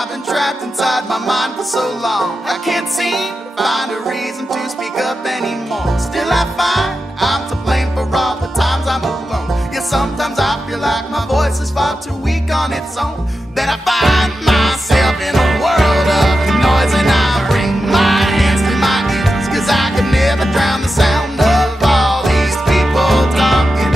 I've been trapped inside my mind for so long. I can't seem to find a reason to speak up anymore. Still, I find I'm to blame for all the times I'm alone. Yeah, sometimes I feel like my voice is far too weak on its own. Then I find myself in a world of noise, and I bring my hands to my ears, cause I could never drown the sound of all these people talking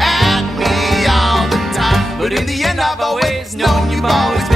at me all the time. But in the end, I've always known you've always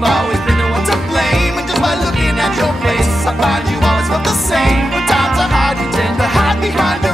You've always been the one to blame, and just by looking at your face, I find you always felt the same. When times are hard, you tend to hide behind.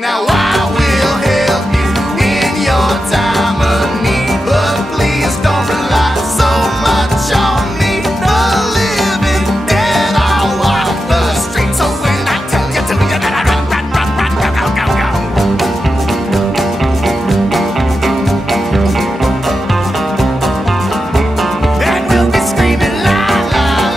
Now.